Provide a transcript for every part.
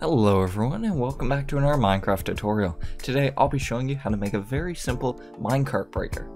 Hello everyone and welcome back to another Minecraft tutorial. Today I'll be showing you how to make a very simple minecart breaker.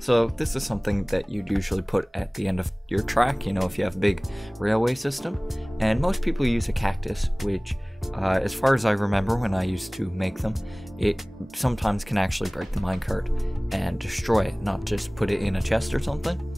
So this is something that you'd usually put at the end of your track, you know, if you have a big railway system. And most people use a cactus, which uh, as far as I remember when I used to make them, it sometimes can actually break the minecart and destroy it, not just put it in a chest or something.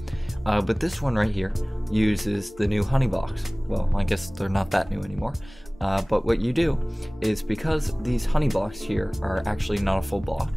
Uh, but this one right here uses the new honey blocks. Well, I guess they're not that new anymore. Uh, but what you do is because these honey blocks here are actually not a full block,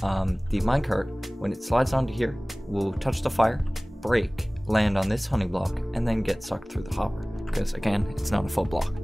um, the minecart, when it slides onto here, will touch the fire, break, land on this honey block, and then get sucked through the hopper. Because again, it's not a full block.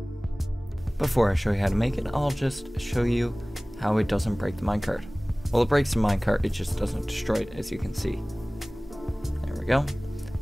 Before I show you how to make it, I'll just show you how it doesn't break the minecart. Well, it breaks the minecart, it just doesn't destroy it, as you can see. There we go.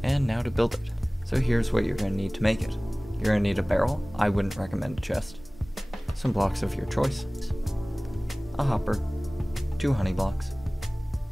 And now to build it. So here's what you're going to need to make it. You're going to need a barrel. I wouldn't recommend a chest. Some blocks of your choice. A hopper. Two honey blocks.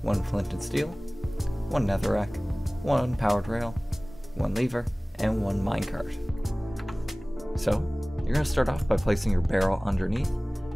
One flint and steel. One netherrack. One powered rail. One lever. And one minecart. So, you're going to start off by placing your barrel underneath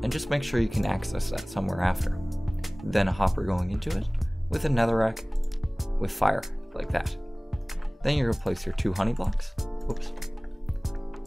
and just make sure you can access that somewhere after. Then a hopper going into it with a netherrack with fire, like that. Then you're to place your two honey blocks. Oops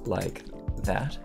like that.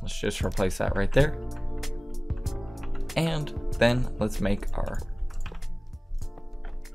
Let's just replace that right there. And then let's make our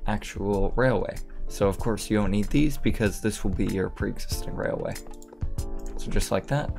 actual railway. So of course you don't need these because this will be your pre-existing railway. So just like that.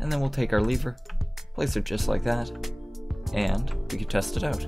And then we'll take our lever, place it just like that, and we can test it out.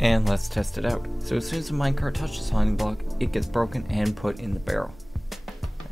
And let's test it out. So as soon as the minecart touches the honey block, it gets broken and put in the barrel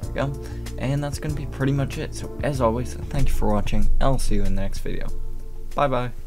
There we go. And that's going to be pretty much it. So as always, thank you for watching. and I'll see you in the next video. Bye bye.